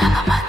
Nada my.